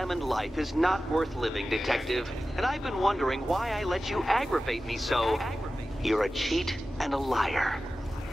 unexamined life is not worth living, Detective. And I've been wondering why I let you aggravate me so. You're a cheat and a liar.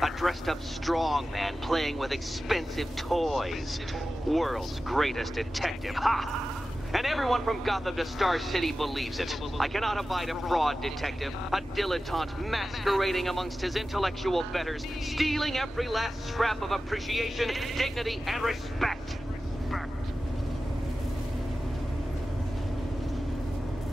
A dressed up strongman playing with expensive toys. World's greatest detective. Ha! And everyone from Gotham to Star City believes it. I cannot abide a fraud detective, a dilettante masquerading amongst his intellectual betters, stealing every last scrap of appreciation, dignity, and respect.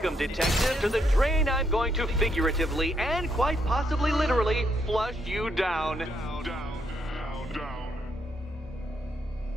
Welcome, Detective, to the drain I'm going to figuratively and quite possibly literally flush you down.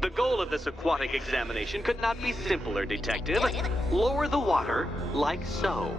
The goal of this aquatic examination could not be simpler, Detective. Lower the water, like so.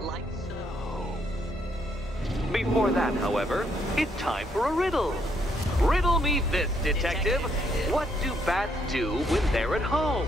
Before that, however, it's time for a riddle. Riddle me this, Detective. What do bats do when they're at home?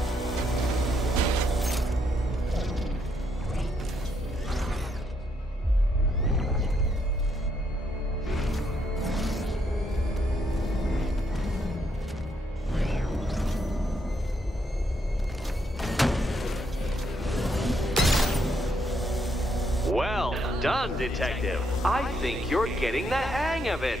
Done, Detective. I think you're getting the hang of it.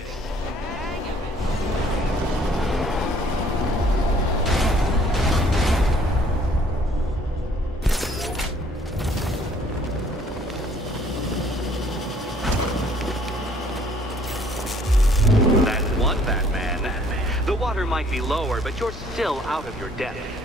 That's one Batman. The water might be lower, but you're still out of your depth.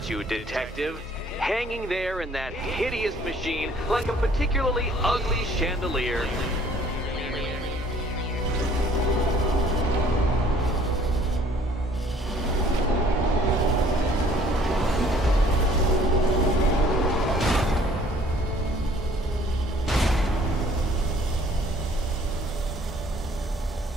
At you, detective. Hanging there in that hideous machine like a particularly ugly chandelier.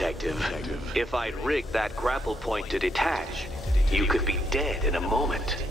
Know, detective, if I'd rigged that grapple point to detach, you could be dead in a moment.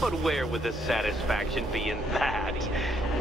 But where would the satisfaction be in that?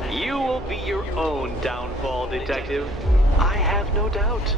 You will be your own downfall, detective. I have no doubt.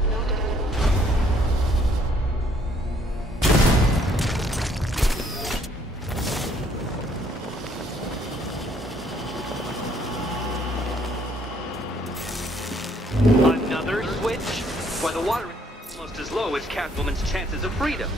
Chances of freedom.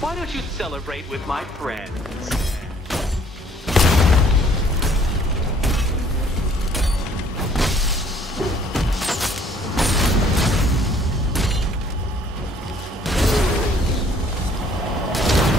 Why don't you celebrate with my friends?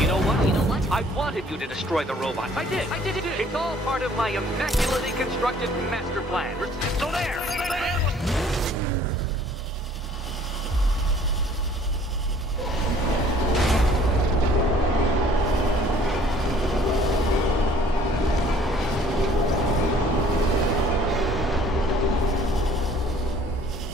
You know what? You know what? I wanted you to destroy the robots. I did. I did. it. It's all part of my immaculately constructed master plan. So there.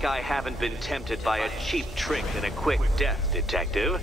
Think I haven't been tempted by a cheap trick and a quick death, detective.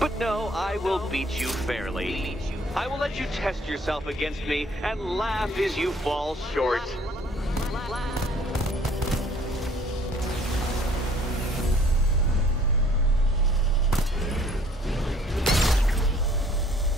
But no, I will beat you fairly. I will let you test yourself against me and laugh as you fall short.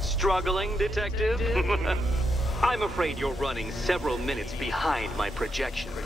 Struggling, detective? I'm afraid you're running several minutes behind my projections.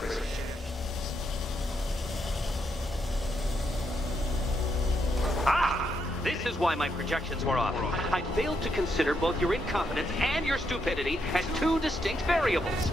is why my projections were off. I failed to consider both your incompetence and your stupidity as two distinct variables.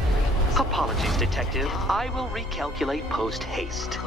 Apologies, Detective. I will recalculate post-haste.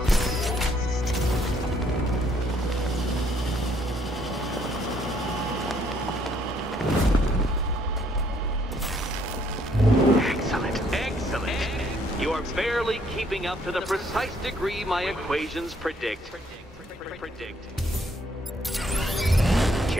Excellent. Excellent. You are barely keeping up to the precise degree my equations predict. predict. predict. predict.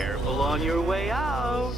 Careful on your way out.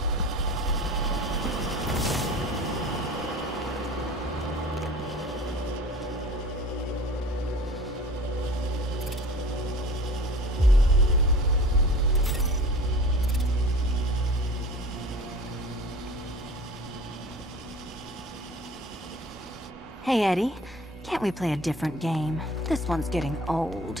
Hey, Eddie. Can't we play a different game? This one's getting old.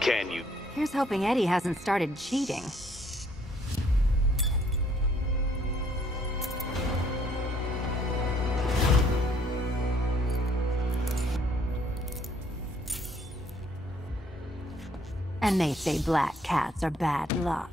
Can you? Here's hoping Eddie hasn't started cheating. And they say black cats are bad luck.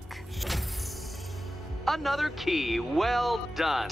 Another key. Well done.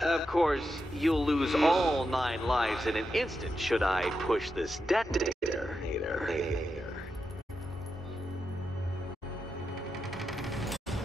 Of course, you'll lose all nine lives in an instant should I push this detonator.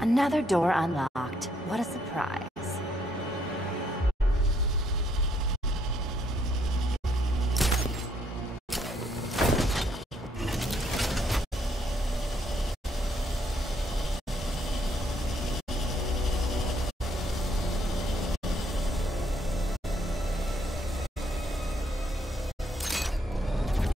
Another door unlocked. What a surprise.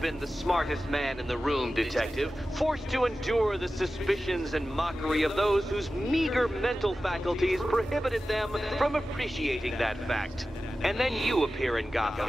Been the smartest man in the room, Detective, forced to endure the suspicions and mockery of those whose meager mental faculties prohibited them from appreciating that fact. And then you appear in Gotham,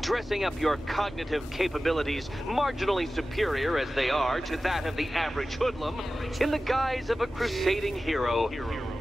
dressing up your cognitive capabilities marginally superior as they are to that of the average hoodlum, in the guise of a crusading hero.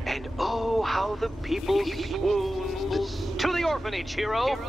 And oh, how the people swooned. To the orphanage, hero!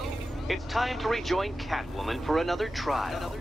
It's time to rejoin Catwoman for another trial.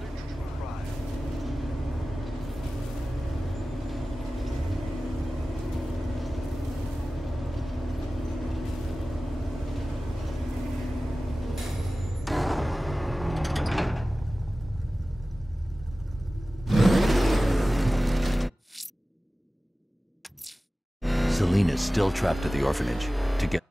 Selina's still trapped at the orphanage. To get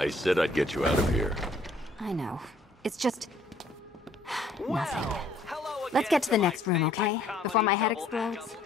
I said I'd get you out of here. I know. It's just... Nothing. Hello Let's get to the next room, okay? Before my head explodes.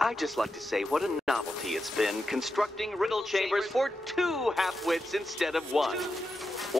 I'd just like to say what a novelty it's been constructing riddle chambers for two half-wits instead of one.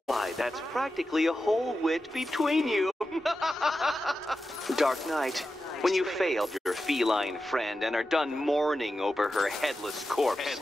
Why, that's practically a whole wit between you. Dark Knight, when you failed your feline friend and are done mourning over her headless corpse,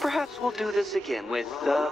perhaps we'll do this again with, uh,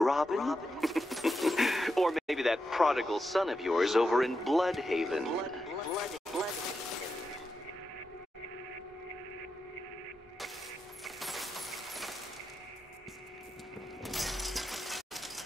Robin? or maybe that prodigal son of yours over in Blüdhaven.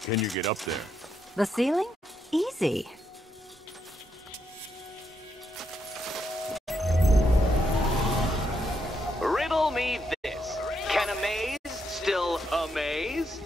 Can you get up there? The ceiling? Easy.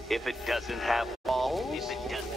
If it doesn't have balls, if it doesn't.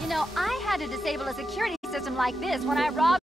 You know, I had to disable a security system like this when I robbed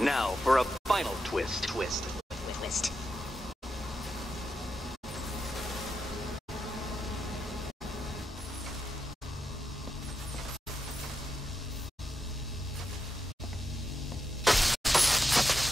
Now for a final twist. Twist. Twist.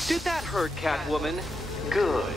Did that hurt, Catwoman? Good.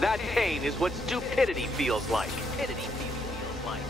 That pain is what stupidity feels like. Stupidity feels like.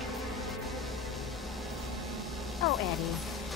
Oh, Eddie,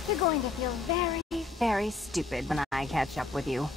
you're going to feel very, very stupid when I catch up with you.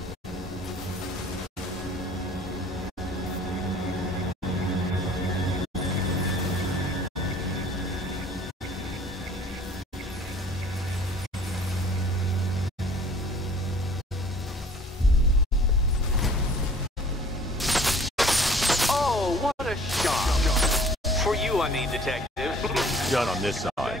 Detective. Done on this side.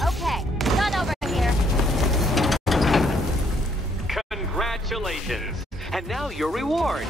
Okay, done over here. Congratulations. And now your reward.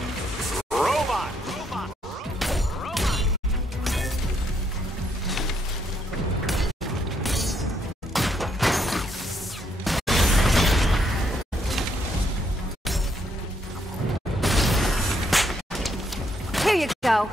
Here you go.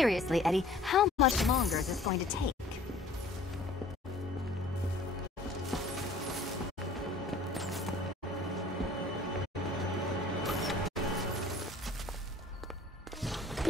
Seriously, Eddie, how much longer is this going to take?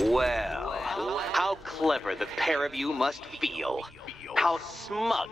Well, how clever the pair of you must feel. How smug.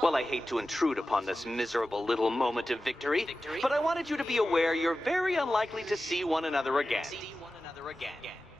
Well, I hate to intrude upon this miserable little moment of victory, but I wanted you to be aware you're very unlikely to see one another again.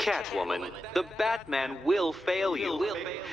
Catwoman, the Batman will fail you.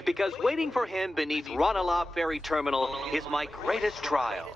Because waiting for him beneath Ranelagh Ferry Terminal is my greatest trial.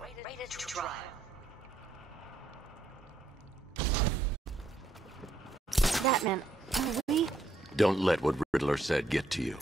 Batman, are we... Don't let what Riddler said get to you.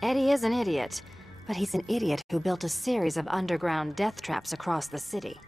Eddie is an idiot, but he's an idiot who built a series of underground death traps across the city.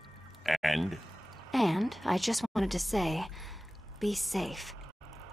And? And I just wanted to say, be safe.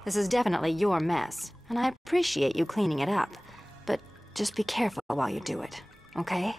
This is definitely your mess, and I appreciate you cleaning it up. But just be careful while you do it, okay?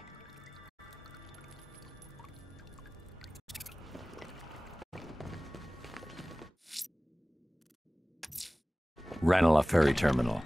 Ranelagh Ferry Terminal.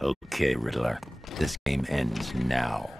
Okay, Riddler. This game ends now.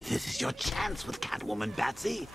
This is your chance with Catwoman, Batsy.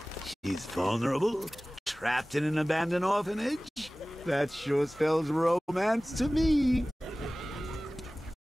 She's vulnerable, trapped in an abandoned orphanage. That sure spells romance to me.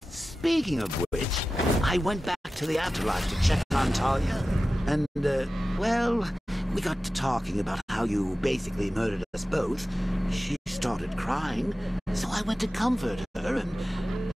Speaking of which, I went back to the afterlife to check on Talia, and, uh, well, we got to talking about how you basically murdered us both. She started crying, so I went to comfort her, and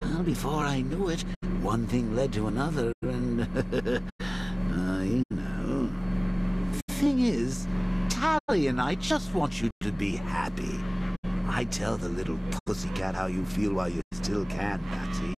well, before I knew it, one thing led to another, and uh, you know. Thing is, Tally and I just want you to be happy. I tell the little pussycat how you feel while you still can, Batsy.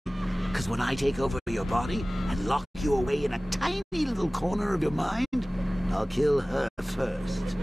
Because when I take over your body and lock you away in a tiny little corner of your mind, I'll kill her first.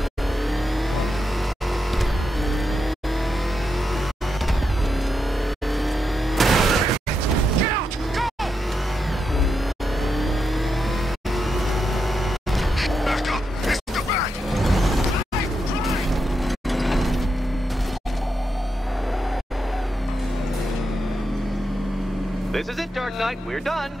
This is it, Dark Knight. We're done.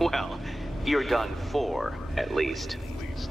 Well, you're done for, at least.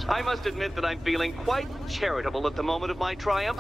I must admit that I'm feeling quite charitable at the moment of my triumph.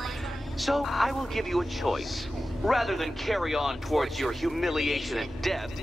So I will give you a choice. Rather than carry on towards your humiliation and death,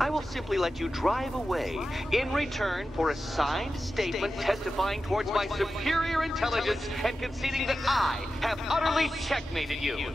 I will simply let you drive away in return for a signed statement testifying towards my superior intelligence and conceding that I have utterly checkmated you.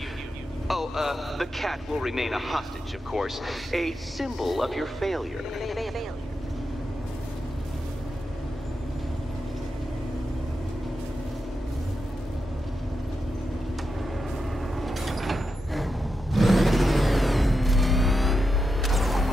Oh, uh, the cat will remain a hostage, of course. A symbol of your failure.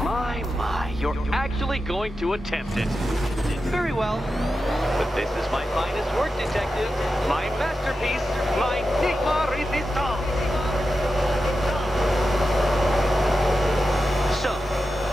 My, my, you're actually going to attempt it. Very well. But this is my finest work, detective. My masterpiece, my Nigma Resistance. So,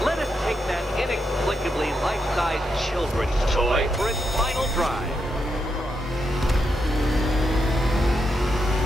let us take that inexplicably life-sized children's toy for drive.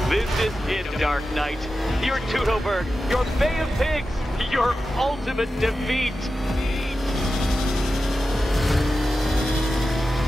This is it, Dark Knight. Your Teutoburg, your Bay of Pigs, your ultimate defeat.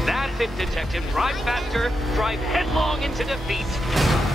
That's it, Detective. Drive faster, drive headlong into defeat.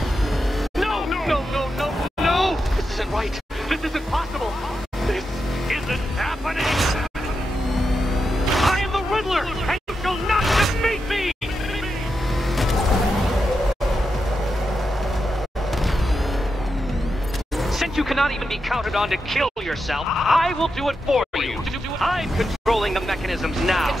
On to kill yourself, I will do it for you. I'm controlling the mechanisms now.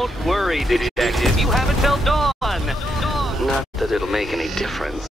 Don't worry, detective. You have until dawn. Not that it'll make any difference.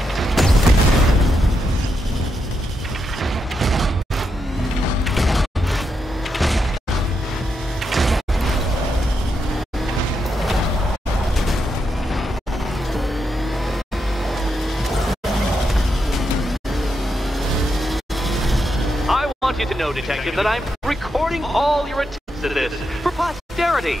Know, Detective, that I'm recording all your attempts at this for posterity.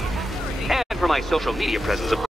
And for my social media presence, of course.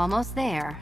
Almost there.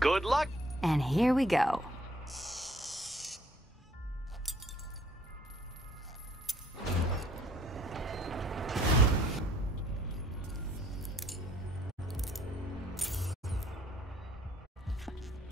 Good luck. And here we go.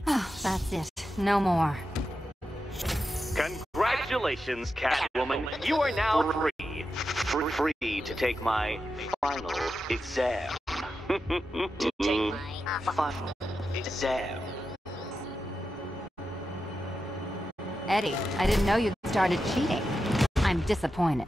Oh, that's it. No more. Congratulations, Catwoman. You are now free. Free, free to take my final exam. To take my final exam. Eddie, I didn't know you'd started cheating. I'm disappointed.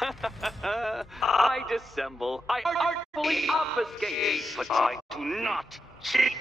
I dissemble. I artfully obfuscate, but I do not cheat.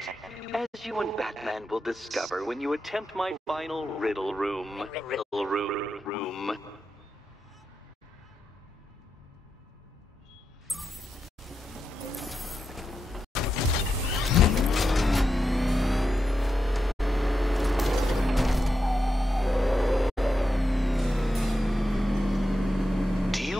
As you and Batman will discover when you attempt my final riddle room. Riddle room. room.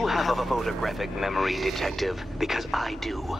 You have a photographic memory, detective? Because I do.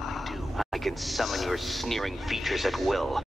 I can summon your sneering features at will.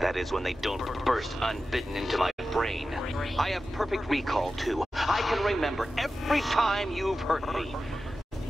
That is when they don't burst unbidden into my brain. I have perfect recall, too. I can remember every time you've hurt me.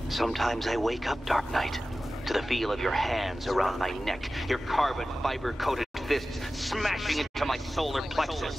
Sometimes I wake up, Dark Knight, to the feel of your hands around my neck, your carbon fiber-coated fists smashing into my solar plexus.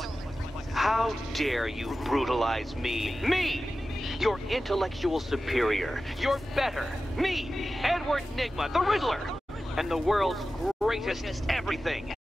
How dare you brutalize me? Me! Your intellectual superior. You're better. Me, Edward Nigma, the Riddler, and the world's greatest everything.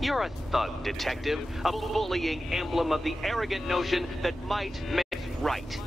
You're a thug, detective, a bullying emblem of the arrogant notion that might makes right.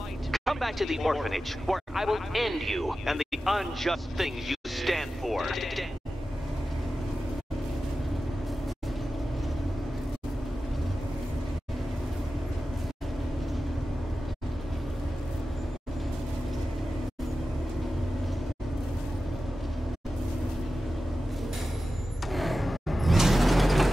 Come back to the orphanage, where I will end you and the unjust things you stand for.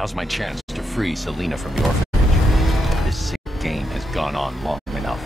Now's my chance to free Selina from the orphanage. This sick game has gone on long enough.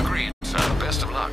Agreed, sir. Best of luck.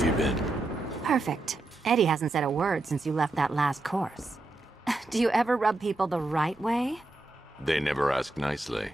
Have you been? Perfect. Eddie hasn't said a word since you left that last course. Do you ever rub people the right way? They never ask nicely.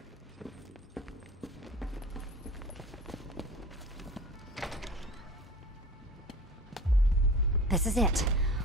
This is it.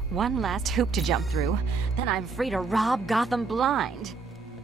One last hoop to jump through, then I'm free to rob Gotham blind.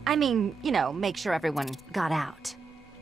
I mean, you know, make sure everyone got out.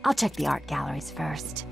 I'll check the art galleries first.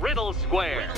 Riddle Square,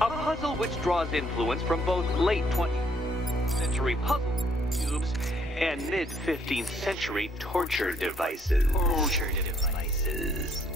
a puzzle which draws influence from both late 20th century puzzle cubes and mid 15th century torture devices. Torture devices.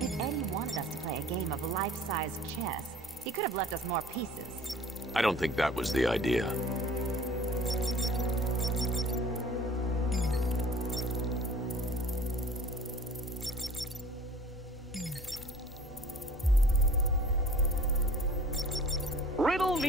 If Eddie wanted us to play a game of life-size chess, he could have left us more pieces. I don't think that was the idea.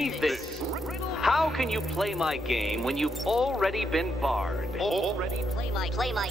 Me this. How can you play my game when you've already been barred? Oh, oh. Already Play my, play my.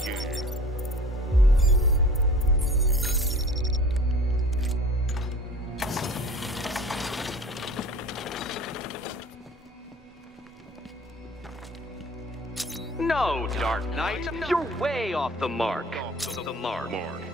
No, Dark Knight. You're way off the mark. Off The mark. Perhaps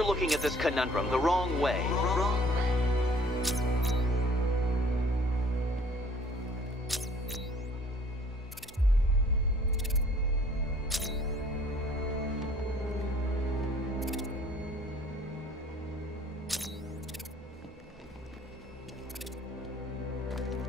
you're looking at this conundrum the wrong way.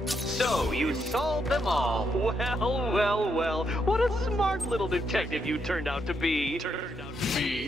So, you solved them all. Well, well, well. What a smart little detective you turned out to be. Turned out to be.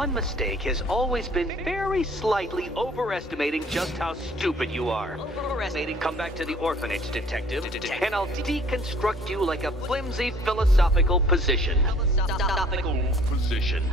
One mistake has always been very slightly overestimating just how stupid you are. Overestimating. Come back to the orphanage, detective, and I'll deconstruct you like a flimsy philosophical position. Philosophical position.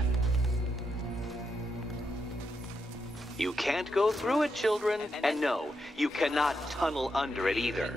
You can't go through it, children. And no, you cannot tunnel under it either.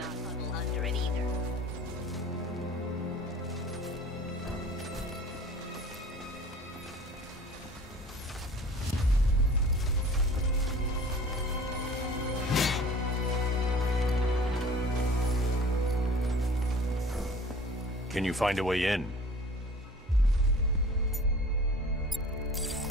You find a way in?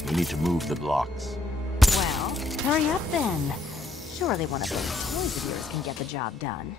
We need to move the blocks. Well, hurry up then. Surely one of those toys of yours can get the job done.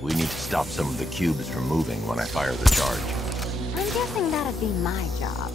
We need to stop some of the cubes from moving when I fire the charge. I'm guessing that'd be my job.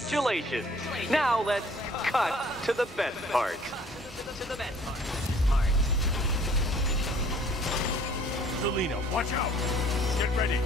Congratulations! Now let's cut to the best part. Selina, watch out! Get ready!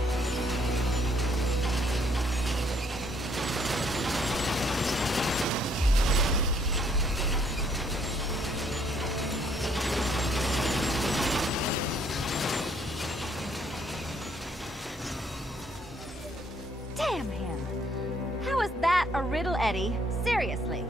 A riddle, Eddie? Seriously.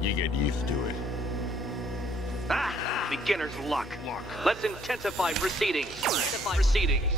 You get used to it. Ah, beginner's luck. Let's intensify proceedings. Intensify proceedings.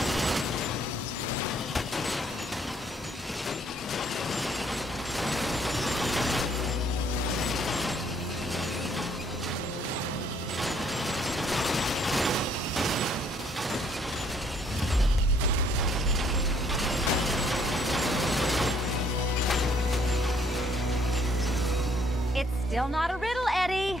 Still not a riddle, Eddie.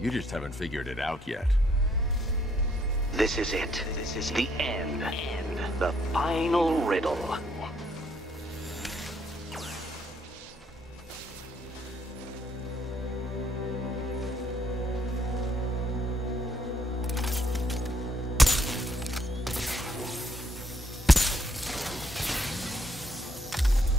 You just haven't figured it out yet. This is it. This is the end. End. The final riddle.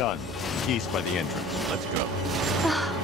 Done. Geese by the entrance. Let's go.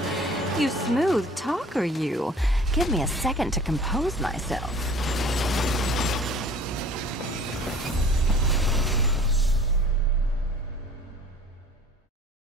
You smooth talker, you. Give me a second to compose myself.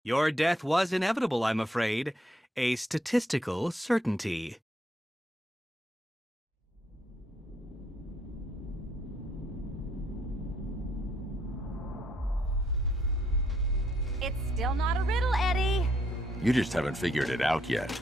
Your death was inevitable, I'm afraid. A statistical certainty. Still not a riddle, Eddie. You just haven't figured it out yet.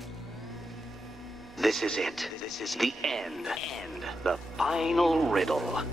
This is it. This is the end. End. The final riddle.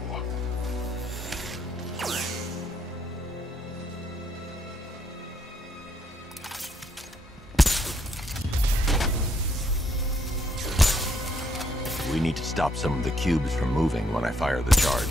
We need to stop some of the cubes from moving when I fire the charge.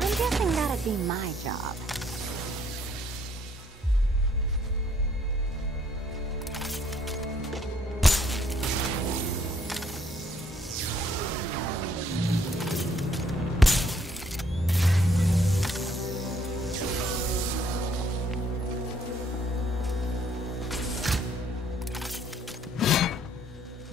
I'm guessing that'd be my job.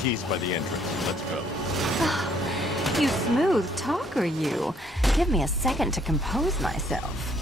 Keys by the entrance. Let's go. You smooth talker, you. Give me a second to compose myself.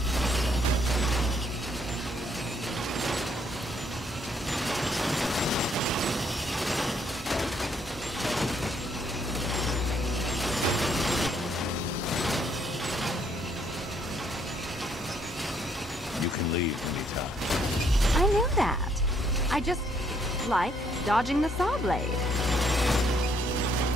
Dodging the saw blade.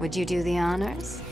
Would you do the honors?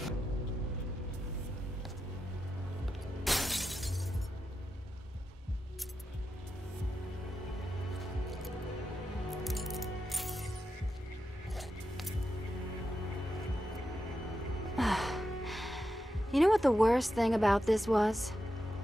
Worst thing about this was?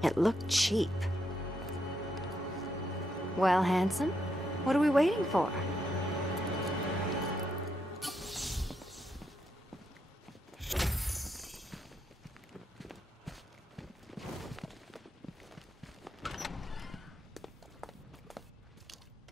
It looked cheap. Well, handsome, what are we waiting for?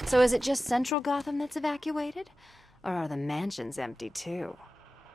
So is it just central Gotham that's evacuated? Or are the mansions empty too?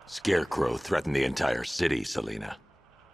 Scarecrow threatened the entire city, Selina.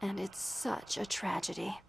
And it's such a tragedy.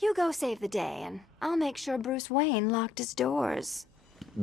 You go save the day, and I'll make sure Bruce Wayne locked his doors.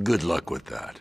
Good luck with that.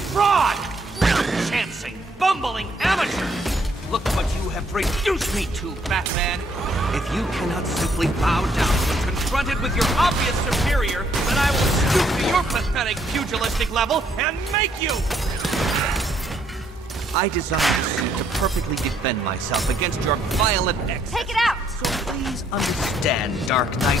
Against your violent ex. Take it out! So please understand, Dark Knight,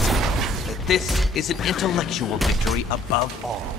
that this is an intellectual victory above all.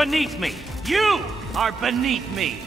Beneath me. You are beneath me.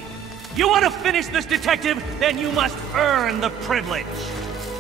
You want to finish this, detective? Then you must earn the privilege.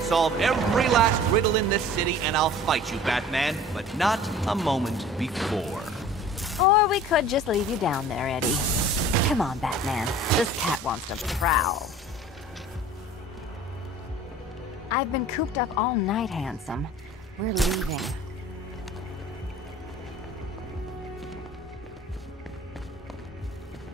Solve every last riddle in this city and I'll fight you, Batman, but not a moment before. Or we could just leave you down there, Eddie. Come on, Batman. This cat wants to prowl. I've been cooped up all night, handsome. We're leaving.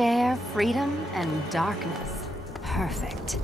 Fresh air, freedom, and darkness. Perfect.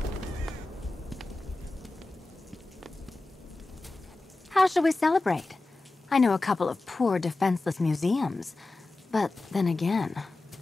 How shall we celebrate? I know a couple of poor, defenseless museums. But then again,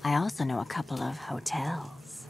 I also know a couple of hotels.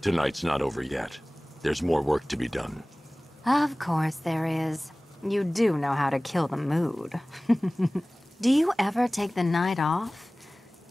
Tonight's not over yet. There's more work to be done. Of course there is. You do know how to kill the mood. do you ever take the night off?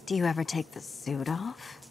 Do you ever take the suit off?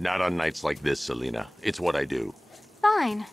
Not on nights like this, Selina. It's what I do. Fine.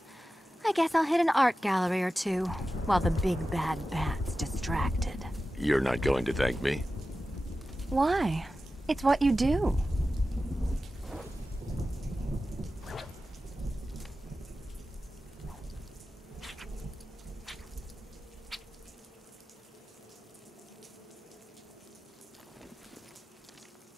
I guess I'll hit an art gallery or two, while the big bad bat's distracted. You're not going to thank me? Why? It's what you do.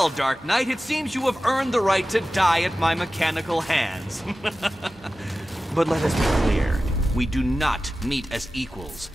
Well, Dark Knight, it seems you have earned the right to die at my mechanical hands. but let us be clear. We do not meet as equals.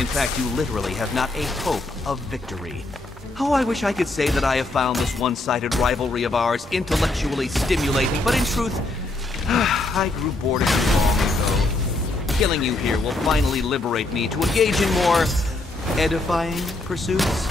In fact, you literally have not a hope of victory. Oh, I wish I could say that I have found this one-sided rivalry of ours intellectually stimulating, but in truth, I grew bored of you long ago. Killing you here will finally liberate me to engage in more edifying pursuits.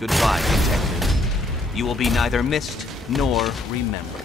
Goodbye, detective. You will be neither missed nor remembered.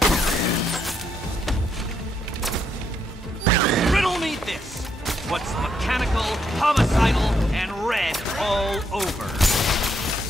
Riddle me this! What's mechanical, homicidal, and red all over?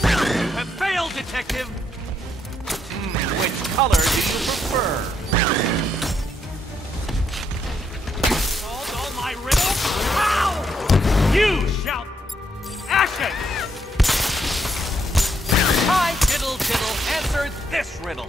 You have failed, detective! Hmm, which color do you prefer? Solved all my riddles? How? You shall... Ashes! Hi, Diddle Diddle, answer this riddle.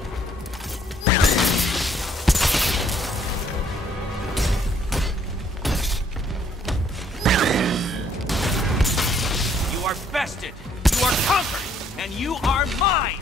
You are bested, you are conquered, and you are mine!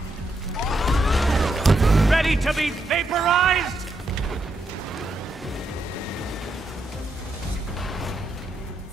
Ready to be vaporized?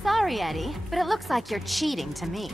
Sorry, Eddie, but it looks like you're cheating to me.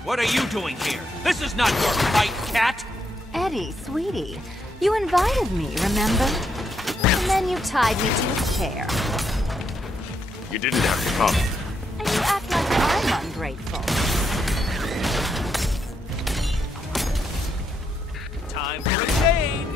No! What are you doing here? This is not your fight, cat! Eddie, sweetie, you invited me, remember? And then you tied me to a chair. You didn't have to come. And you act like I'm ungrateful. Time for a change!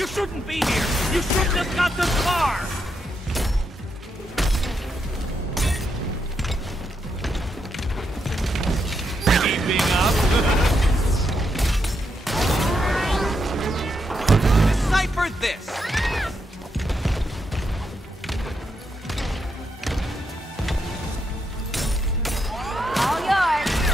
You shouldn't be here! You shouldn't have got this far!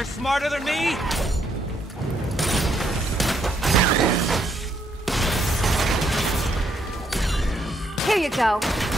You're smarter than me? Here you go.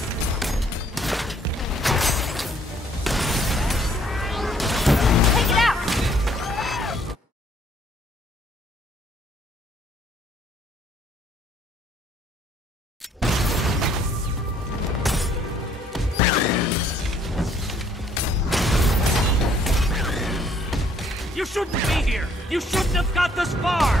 Shouldn't be here! You shouldn't have got this far!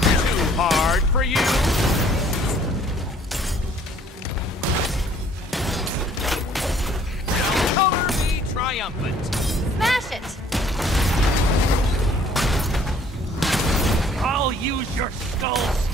Too hard for you? Now color me triumphant. Smash it! I'll use your skulls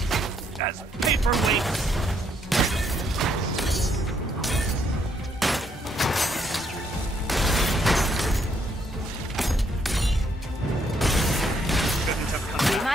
as paperweights.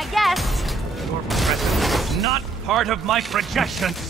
My. Your presence is not part of my projections.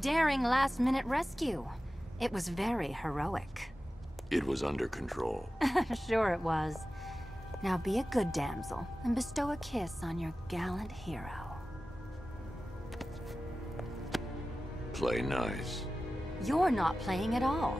Daring last-minute rescue. It was very heroic. It was under control. sure it was. Now be a good damsel and bestow a kiss on your gallant hero. Play nice. You're not playing at all.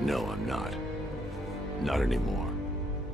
No, I'm not. Not anymore.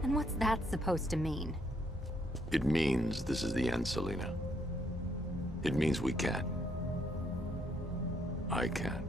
And what's that supposed to mean? It means this is the end, Selina. It means we can't. I can't.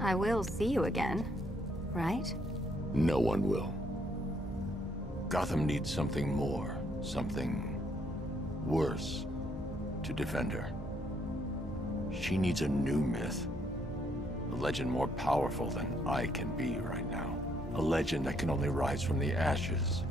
I will see you again, right? No one will. Gotham needs something more, something worse to defend her. She needs a new myth. A legend more powerful than I can be right now. A legend that can only rise from the ashes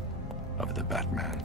of the Batman.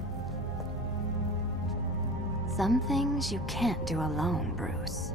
Some things you can't do alone, Bruce.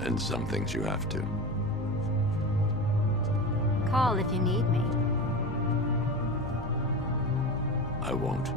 And some things you have to. Call if you need me. I won't.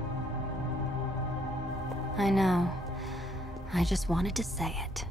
I know. I just wanted to say it.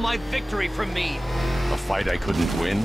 My victory from me. A fight I couldn't win?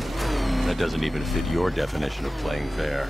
That doesn't even fit your definition of playing fair.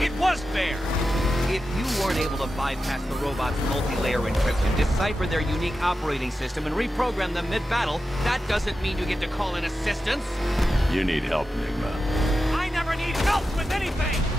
It was fair! If you weren't able to bypass the robot's multi-layer encryption, decipher their unique operating system, and reprogram them mid-battle, that doesn't mean you get to call in assistance. You need help, Nigma. I never need help with anything!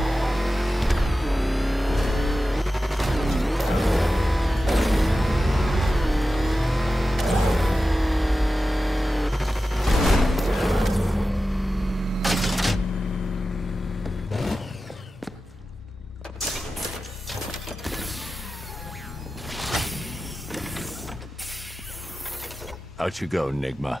Out you go, Nigma.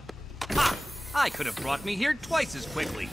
Ha! I could have brought me here twice as quickly.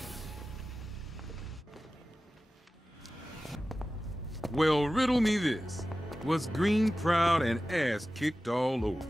Well, riddle me this. Was Green proud and ass kicked all over?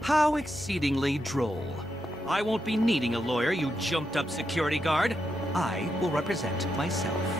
How exceedingly droll. I won't be needing a lawyer, you jumped-up security guard. I will represent myself.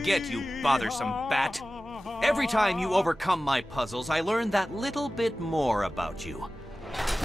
Forget, you bothersome bat. Every time you overcome my puzzles, I learn that little bit more about you.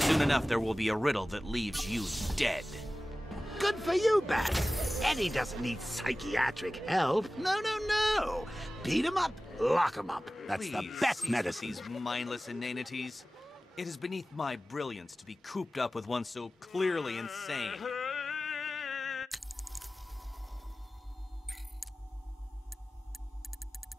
Soon enough, there will be a riddle that leaves you dead. Good for you, Bat. Eddie doesn't need psychiatric help. No, no, no. Beat him up, lock him up. That's the best medicine. These mindless inanities. It is beneath my brilliance to be cooped up with one so clearly insane.